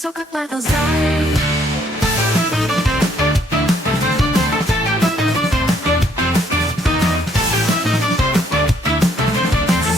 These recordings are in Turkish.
sokaklarda zay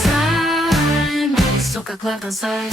Zay Sokaklarda zay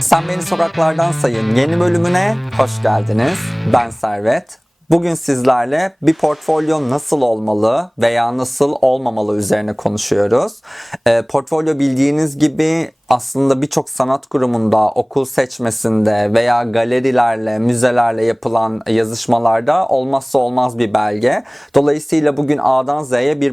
Sen Beni Sokaklardan Sayın yeni bölümüne hoş geldiniz. Ben Servet. Bugün sizlerle bir portfolyo nasıl olmalı veya nasıl olmamalı üzerine konuşuyoruz. Ee, portfolyo bildiğiniz gibi aslında birçok sanat kurumunda, okul seçmesinde veya galerilerle, müzelerle yapılan yazışmalarda olmazsa olmaz bir belge. Dolayısıyla bugün A'dan Z'ye bir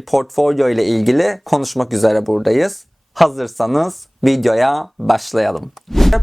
portfolyo ile ilgili konuşmak üzere buradayız. Hazırsanız videoya başlayalım.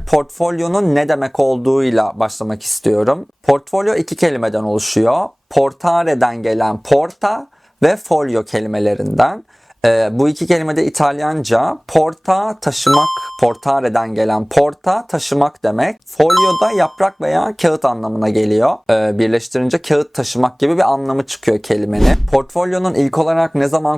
Portfolyonun ne demek olduğuyla başlamak istiyorum. Portfolyo iki kelimeden oluşuyor. Portare'den gelen porta ve folio kelimelerinden. Ee, bu iki kelime de İtalyanca. Porta taşımak, portare'den gelen porta taşımak demek. Folio da yaprak veya kağıt anlamına geliyor. Ee, birleştirince kağıt taşımak gibi bir anlamı çıkıyor kelimenin. Portfolyonun ilk olarak ne zaman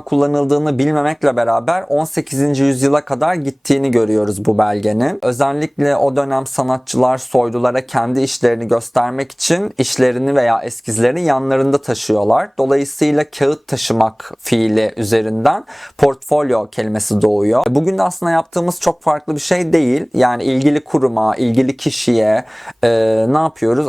kullanıldığını bilmemekle beraber 18. yüzyıla kadar gittiğini görüyoruz bu belgenin. Özellikle o dönem sanatçılar soylulara kendi işlerini göstermek için işlerini veya eskizlerini yanlarında taşıyorlar. Dolayısıyla kağıt taşımak fiili üzerinden portfolyo kelimesi doğuyor. Bugün de aslında yaptığımız çok farklı bir şey değil. Yani ilgili kuruma, ilgili kişiye e, ne yapıyoruz?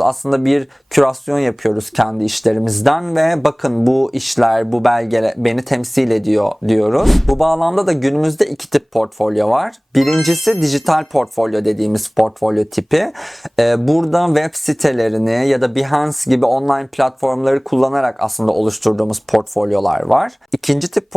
Aslında bir kürasyon yapıyoruz kendi işlerimizden ve bakın bu işler, bu belge beni temsil ediyor diyoruz. Bu bağlamda da günümüzde iki tip portfolyo var. Birincisi dijital portfolyo dediğimiz portfolyo tipi. E, burada web sitelerini ya da Behance gibi online platformları kullanarak aslında oluşturduğumuz portfolyolar var. İkinci tip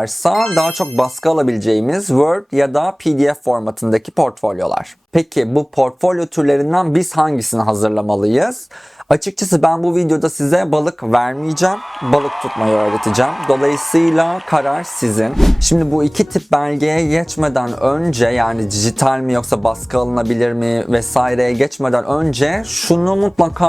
portfolyolarsa daha çok baskı alabileceğimiz Word ya da PDF formatındaki portfolyolar. Peki bu portfolyo türlerinden biz hangisini hazırlamalıyız? Açıkçası ben bu videoda size balık vermeyeceğim. Balık tutmayı öğreteceğim. Dolayısıyla karar sizin. Şimdi bu iki tip belgeye geçmeden önce yani dijital mi yoksa baskı alınabilir mi vesaireye geçmeden önce şunu mutlaka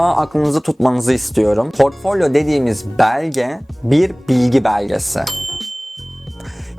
aklınızda tutmanızı istiyorum. Portfolyo dediğimiz belge bir bilgi belgesi.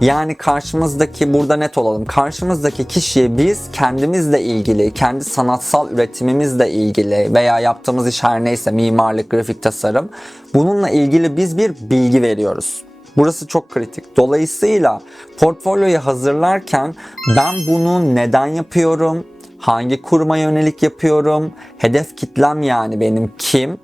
Yani karşımızdaki burada net olalım. Karşımızdaki kişiye biz kendimizle ilgili, kendi sanatsal üretimimizle ilgili veya yaptığımız iş her neyse mimarlık, grafik tasarım bununla ilgili biz bir bilgi veriyoruz. Burası çok kritik. Dolayısıyla portfolyoyu hazırlarken ben bunu neden yapıyorum? Hangi kuruma yönelik yapıyorum? Hedef kitlem yani benim kim?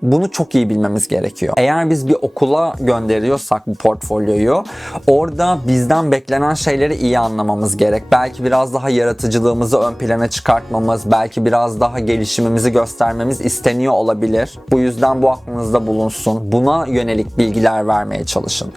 Bunu çok iyi bilmemiz gerekiyor. Eğer biz bir okula gönderiyorsak bu portfolyoyu orada bizden beklenen şeyleri iyi anlamamız gerek. Belki biraz daha yaratıcılığımızı ön plana çıkartmamız, belki biraz daha gelişimimizi göstermemiz isteniyor olabilir. Bu yüzden bu aklınızda bulunsun. Buna yönelik bilgiler vermeye çalışın.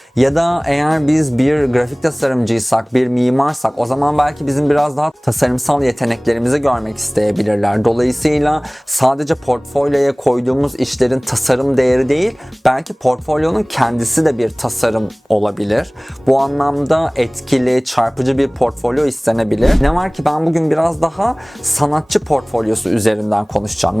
Ya da eğer biz bir grafik tasarımcıysak, bir mimarsak o zaman belki bizim biraz daha tasarımsal yeteneklerimizi görmek isteyebilirler. Dolayısıyla sadece portfolyoya koyduğumuz işlerin tasarım değeri değil, belki portfolyonun kendisi de bir tasarım olabilir. Bu anlamda etkili, çarpıcı bir portfolyo istenebilir. Ne var ki ben bugün biraz daha sanatçı portfolyosu üzerinden konuşacağım.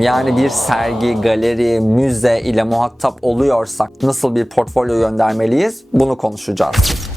Yani bir sergi, galeri, müze ile muhatap oluyorsak nasıl bir portfolyo göndermeliyiz? Bunu konuşacağız.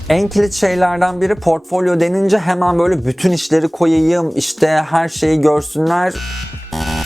En kilit şeylerden biri portfolyo denince hemen böyle bütün işleri koyayım, işte her şeyi görsünler.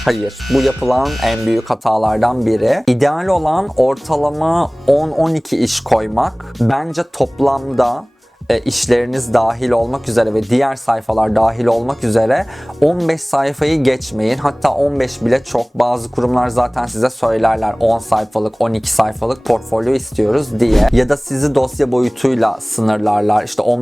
Hayır, bu yapılan en büyük hatalardan biri. İdeal olan ortalama 10-12 iş koymak. Bence toplamda e, işleriniz dahil olmak üzere ve diğer sayfalar dahil olmak üzere 15 sayfayı geçmeyin. Hatta 15 bile çok. Bazı kurumlar zaten size söylerler 10 sayfalık, 12 sayfalık portfolyo istiyoruz diye. Ya da sizi dosya boyutuyla sınırlarlar. İşte 10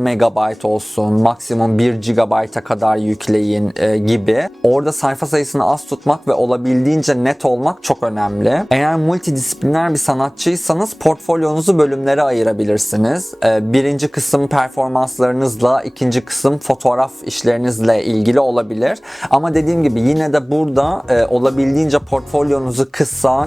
megabayt olsun, maksimum 1 gigabayta kadar yükleyin e, gibi. Orada sayfa sayısını az tutmak ve olabildiğince net olmak çok önemli. Eğer multidisipliner bir sanatçıysanız portfolyonuzu bölümlere ayırabilirsiniz. E, birinci kısım performanslarınızla, ikinci kısım fotoğraf işlerinizle ilgili olabilir. Ama dediğim gibi yine de burada e, olabildiğince portfolyonuzu kısa,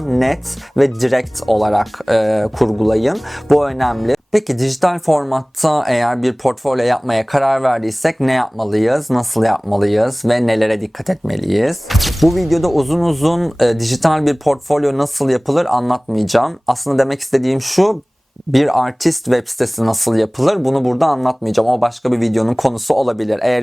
net ve direkt olarak e, kurgulayın. Bu önemli. Peki dijital formatta eğer bir portfolyo yapmaya karar verdiysek ne yapmalıyız, nasıl yapmalıyız ve nelere dikkat etmeliyiz? Bu videoda uzun uzun e, dijital bir portfolyo nasıl yapılır anlatmayacağım. Aslında demek istediğim şu, bir artist web sitesi nasıl yapılır bunu burada anlatmayacağım. O başka bir videonun konusu olabilir. Eğer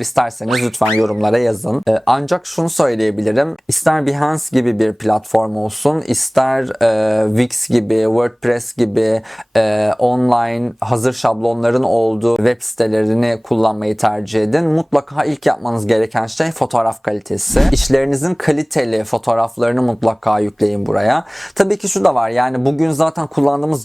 isterseniz lütfen yorumlara yazın. Ee, ancak şunu söyleyebilirim. İster Behance gibi bir platform olsun, ister e, Wix gibi, WordPress gibi e, online hazır şablonların olduğu web sitelerini kullanmayı tercih edin. Mutlaka ilk yapmanız gereken şey fotoğraf kalitesi. İşlerinizin kaliteli fotoğraflarını mutlaka yükleyin buraya. Tabii ki şu da var yani bugün zaten kullandığımız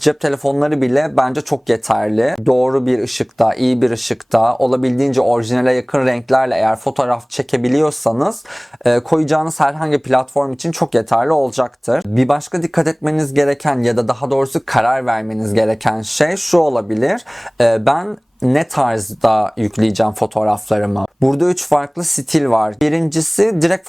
cep telefonları bile bence çok yeterli. Doğru bir ışıkta, iyi bir ışıkta, olabildiğince orijinale yakın renklerle eğer fotoğraf çekebiliyorsanız e, koyacağınız herhangi platform için çok yeterli olacaktır. Bir başka dikkat etmeniz gereken ya da daha doğrusu karar vermeniz gereken şey şu olabilir. E, ben ne tarzda yükleyeceğim fotoğraflarımı? Burada üç farklı stil var. Birincisi direkt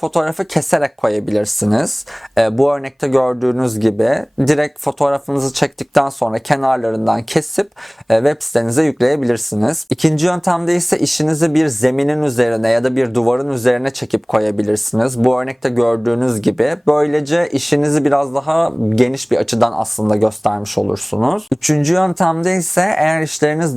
fotoğrafı keserek koyabilirsiniz. Ee, bu örnekte gördüğünüz gibi direkt fotoğrafınızı çektikten sonra kenarlarından kesip e, web sitenize yükleyebilirsiniz. İkinci yöntemde ise işinizi bir zeminin üzerine ya da bir duvarın üzerine çekip koyabilirsiniz. Bu örnekte gördüğünüz gibi. Böylece işinizi biraz daha geniş bir açıdan aslında göstermiş olursunuz. Üçüncü yöntemde ise eğer işleriniz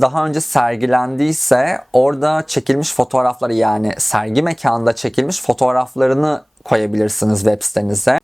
daha önce sergilendiyse orada çekilmiş fotoğrafları yani sergi mekanında çekilmiş fotoğraflarını koyabilirsiniz web sitenize.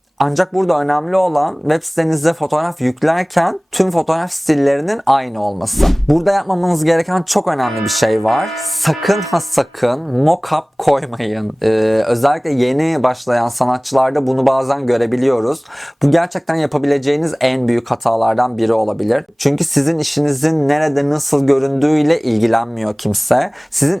Ancak burada önemli olan web sitenize fotoğraf yüklerken tüm fotoğraf stillerinin aynı olması. Burada yapmamanız gereken çok önemli bir şey var. Sakın ha sakın mockup koymayın. Ee, özellikle yeni başlayan sanatçılarda bunu bazen görebiliyoruz. Bu gerçekten yapabileceğiniz en büyük hatalardan biri olabilir. Çünkü sizin işinizin nerede nasıl göründüğüyle ilgilenmiyor kimse. Sizin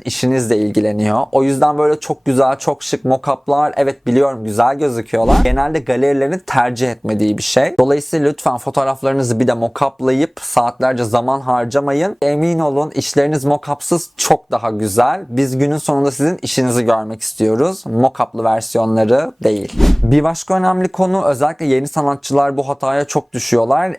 işinizle ilgileniyor. O yüzden böyle çok güzel, çok şık mockup'lar evet biliyorum güzel gözüküyorlar. Genelde galerilerin tercih etmediği bir şey. Dolayısıyla lütfen fotoğraflarınızı bir de mockup'layıp saatlerce zaman harcamayın. Emin olun işleriniz mockup'sız çok daha güzel. Biz günün sonunda sizin işinizi görmek istiyoruz. Mockup'lı versiyonları değil. Bir başka önemli konu özellikle yeni sanatçılar bu hataya çok düşüyorlar.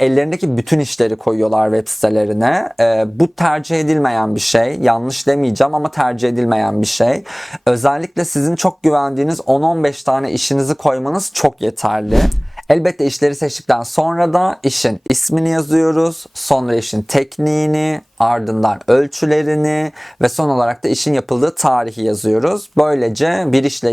Ellerindeki bütün işleri koyuyorlar web sitelerine. Ee, bu tercih edilmeyen bir şey. Yanlış demeyeceğim ama tercih edilmeyen bir şey. Özellikle sizin çok güvendiğiniz 10-15 tane işinizi koymanız çok yeterli. Elbette işleri seçtikten sonra da işin ismini yazıyoruz. Sonra işin tekniğini, ardından ölçülerini ve son olarak da işin yapıldığı tarihi yazıyoruz. Böylece bir işle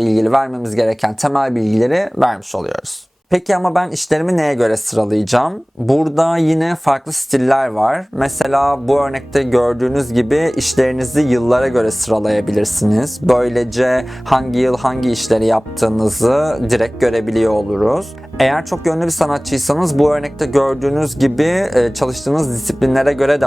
ilgili vermemiz gereken temel bilgileri vermiş oluyoruz. Peki ama ben işlerimi neye göre sıralayacağım? Burada yine farklı stiller var. Mesela bu örnekte gördüğünüz gibi işlerinizi yıllara göre sıralayabilirsiniz. Böylece hangi yıl hangi işleri yaptığınızı direkt görebiliyor oluruz. Eğer çok yönlü bir sanatçıysanız bu örnekte gördüğünüz gibi e, çalıştığınız disiplinlere göre de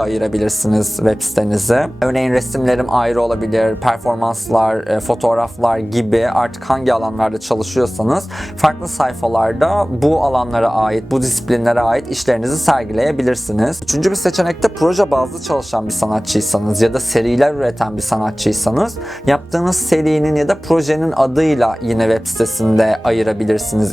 ayırabilirsiniz web sitenizi. Örneğin resimlerim ayrı olabilir, performanslar, e, fotoğraflar gibi artık hangi alanlarda çalışıyorsanız farklı sayfalarda bu alanlara ait, bu disiplinlere ait işlerinizi sergileyebilirsiniz. Üçüncü bir seçenekte proje bazlı çalışan bir sanatçıysanız ya da seriler üreten bir sanatçıysanız yaptığınız serinin ya da projenin adıyla yine web sitesinde ayırabilirsiniz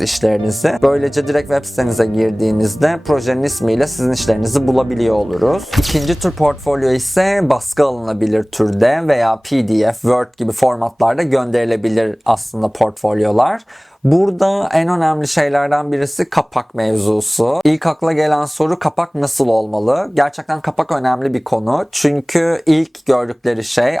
işlerinizi. Böylece direkt web sitenize girdiğinizde projenin ismiyle sizin işlerinizi bulabiliyor oluruz. İkinci tür portfolyo ise baskı alınabilir türde veya PDF, Word gibi formatlarda gönderilebilir aslında portfolyolar. Burada en önemli şeylerden birisi kapak mevzusu. İlk akla gelen soru kapak nasıl olmalı? Gerçekten kapak önemli bir konu. Çünkü ilk gördükleri şey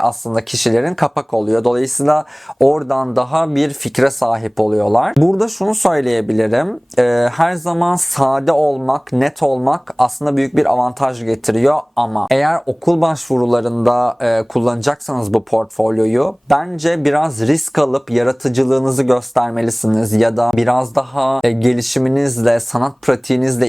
aslında kişilerin kapak oluyor. Dolayısıyla oradan daha bir fikre sahip oluyorlar. Burada şunu söyleyebilirim. Ee, her zaman sade olmak, net olmak aslında büyük bir avantaj getiriyor ama eğer okul başvurularında e, kullanacaksanız bu portfolyoyu bence biraz risk alıp yaratıcılığınızı göstermelisiniz ya da biraz daha e, gelişiminizle, sanat pratiğinizle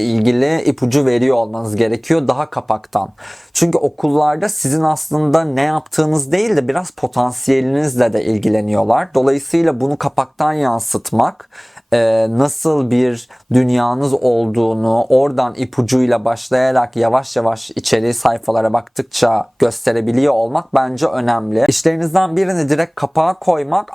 ilgili ipucu veriyor olmanız gerekiyor daha kapaktan. Çünkü okullarda sizin aslında ne yaptığınız değil de biraz potansiyelinizle de ilgileniyorlar. Dolayısıyla bunu kapaktan yansıtmak e, nasıl bir dünyanız olduğunu oradan ipucuyla başlayarak yavaş yavaş içeri sayfalara baktıkça gösterebiliyor olmak bence önemli. İşlerinizden birini direkt kapağa koymak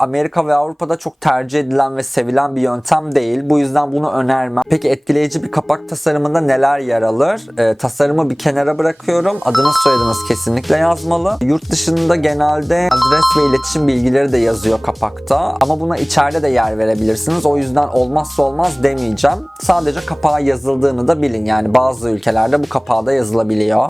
Amerika ve Avrupa'da çok tercih edilen ve sevilen sevilen bir yöntem değil. Bu yüzden bunu önermem. Peki etkileyici bir kapak tasarımında neler yer alır? Ee, tasarımı bir kenara bırakıyorum. Adınız soyadınız kesinlikle yazmalı. Yurt dışında genelde adres ve iletişim bilgileri de yazıyor kapakta. Ama buna içeride de yer verebilirsiniz. O yüzden olmazsa olmaz demeyeceğim. Sadece kapağa yazıldığını da bilin. Yani bazı ülkelerde bu kapağa da yazılabiliyor.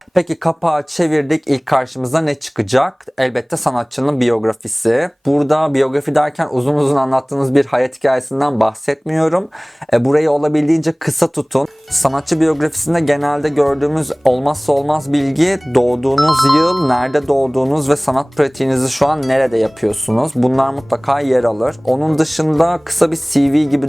Peki kapağı çevirdik. İlk karşımıza ne çıkacak? Elbette sanatçının biyografisi. Burada biyografi derken uzun uzun anlattığınız bir hayat hikayesinden bahsetmiyorum. E, burayı olabildiğince kısa tutun. Sanatçı biyografisinde genelde gördüğümüz olmazsa olmaz bilgi doğduğunuz yıl, nerede doğduğunuz ve sanat pratiğinizi şu an nerede yapıyorsunuz. Bunlar mutlaka yer alır. Onun dışında kısa bir CV gibi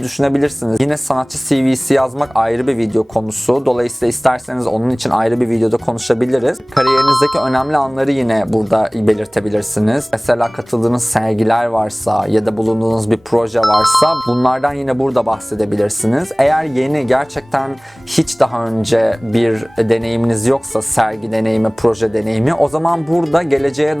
düşünebilirsiniz. Yine sanatçı CV'si yazmak ayrı bir video konusu. Dolayısıyla isterseniz onun için ayrı bir videoda konuşabiliriz. Kariyerinizdeki önemli anları yine burada belirtebilirsiniz. Mesela katıldığınız sergiler varsa ya da bulunduğunuz bir proje varsa bunlardan yine burada bahsedebilirsiniz. Eğer yeni gerçekten hiç daha önce bir deneyiminiz yoksa sergi deneyimi, proje deneyimi o zaman burada geleceğe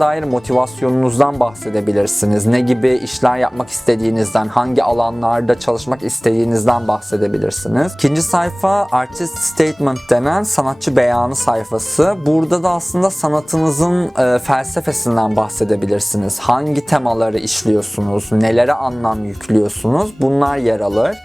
dair motivasyonunuzdan bahsedebilirsiniz. Ne gibi işler yapmak istediğinizden, hangi alanlarda çalışmak istediğinizden bahsedebilirsiniz. İkinci sayfa Artist Statement denen sanatçı beyanı sayfası. Burada da aslında sanatınızın e, felsefesinden bahsedebilirsiniz. Hangi temaları işliyorsunuz, nelere anlam yüklüyorsunuz bunlar yer alır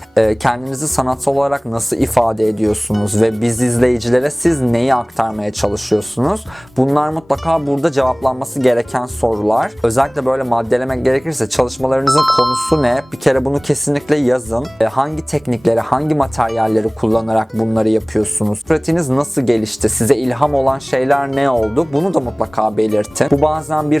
kendinizi sanatsal olarak nasıl ifade ediyorsunuz ve biz izleyicilere siz neyi aktarmaya çalışıyorsunuz? Bunlar mutlaka burada cevaplanması gereken sorular. Özellikle böyle maddelemek gerekirse çalışmalarınızın konusu ne? Bir kere bunu kesinlikle yazın. E, hangi teknikleri, hangi materyalleri kullanarak bunları yapıyorsunuz? Pratiğiniz nasıl gelişti? Size ilham olan şeyler ne oldu? Bunu da mutlaka belirtin. Bu bazen bir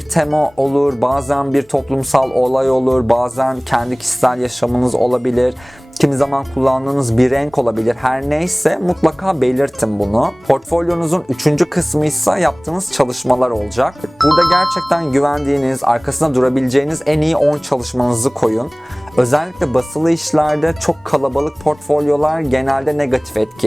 tema olur, bazen bir toplumsal olay olur, bazen kendi kişisel yaşamınız olabilir. Kimi zaman kullandığınız bir renk olabilir. Her neyse mutlaka belirtin bunu. Portfolyonuzun üçüncü kısmı ise yaptığınız çalışmalar olacak. Burada gerçekten güvendiğiniz, arkasında durabileceğiniz en iyi 10 çalışmanızı koyun. Özellikle basılı işlerde çok kalabalık portfolyolar genelde negatif etki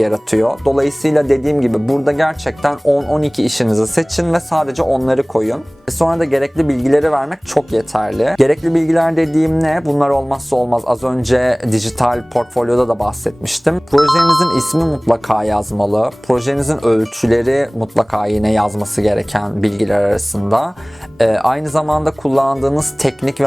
yaratıyor. Dolayısıyla dediğim gibi burada gerçekten 10-12 işinizi seçin ve sadece onları koyun. Sonra da gerekli bilgileri vermek çok yeterli. Gerekli bilgiler dediğim ne? Bunlar olmazsa olmaz. Az önce dijital portfolyoda da bahsetmiştim. Projenizin ismi mutlaka yazmalı. Projenizin ölçüleri mutlaka yine yazması gereken bilgiler arasında. Ee, aynı zamanda kullandığınız teknik ve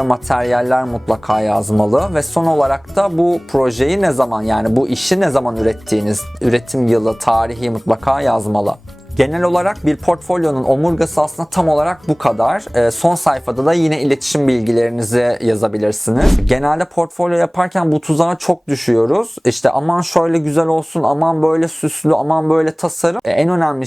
materyaller mutlaka yazmalı ve son olarak da bu projeyi ne zaman yani bu işi ne zaman ürettiğiniz, üretim yılı, tarihi mutlaka yazmalı. Genel olarak bir portfolyonun omurgası aslında tam olarak bu kadar. Ee, son sayfada da yine iletişim bilgilerinizi yazabilirsiniz. Genelde portfolyo yaparken bu tuzağa çok düşüyoruz. İşte aman şöyle güzel olsun, aman böyle süslü, aman böyle tasarım. Ee, en önemli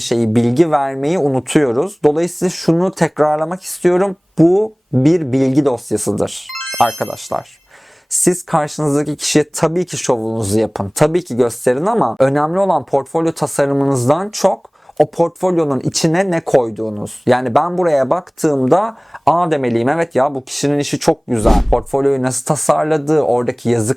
şeyi bilgi vermeyi unutuyoruz. Dolayısıyla şunu tekrarlamak istiyorum. Bu bir bilgi dosyasıdır arkadaşlar. Siz karşınızdaki kişiye tabii ki şovunuzu yapın, tabii ki gösterin ama önemli olan portfolyo tasarımınızdan çok o portfolyonun içine ne koyduğunuz. Yani ben buraya baktığımda aa demeliyim evet ya bu kişinin işi çok güzel. Portfolyoyu nasıl tasarladığı, oradaki yazı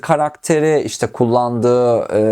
karakteri, işte kullandığı e,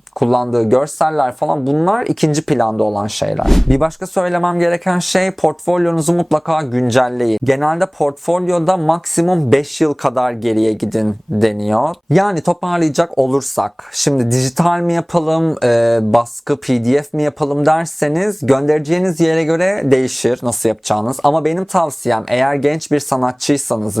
kullandığı görseller falan bunlar ikinci planda olan şeyler. Bir başka söylemem gereken şey portfolyonuzu mutlaka güncelleyin. Genelde portfolyoda maksimum 5 yıl kadar geriye gidin deniyor. Yani toparlayacak olursak şimdi dijital mi yapalım, e, baskı PDF mi yapalım derseniz göndereceğiniz yere göre değişir nasıl yapacağınız. Ama benim tavsiyem eğer genç bir sanatçıysanız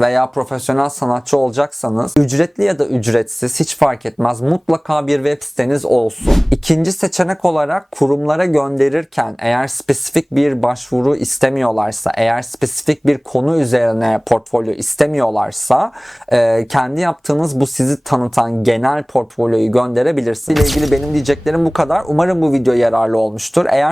veya profesyonel sanatçı olacaksanız ücretli ya da ücretsiz hiç fark etmez mutlaka bir web siteniz olsun. İkinci seçenek olarak kurumlara gönderirken eğer spesifik bir başvuru istemiyorlarsa, eğer spesifik bir konu üzerine portfolyo istemiyorlarsa e, kendi yaptığınız bu sizi tanıtan genel portfolyoyu gönderebilirsiniz. İle ilgili benim diyeceklerim bu kadar. Umarım bu video yararlı olmuştur. Eğer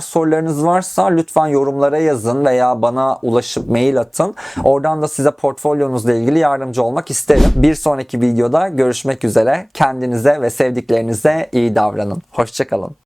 sorularınız varsa lütfen yorumlara yazın veya bana ulaşıp mail atın. Oradan da size portfolyonuzla ilgili yardımcı olmak isterim. Bir sonraki videoda görüşmek üzere. Kendinize ve sevdiklerinize iyi davranın. Hoşçakalın.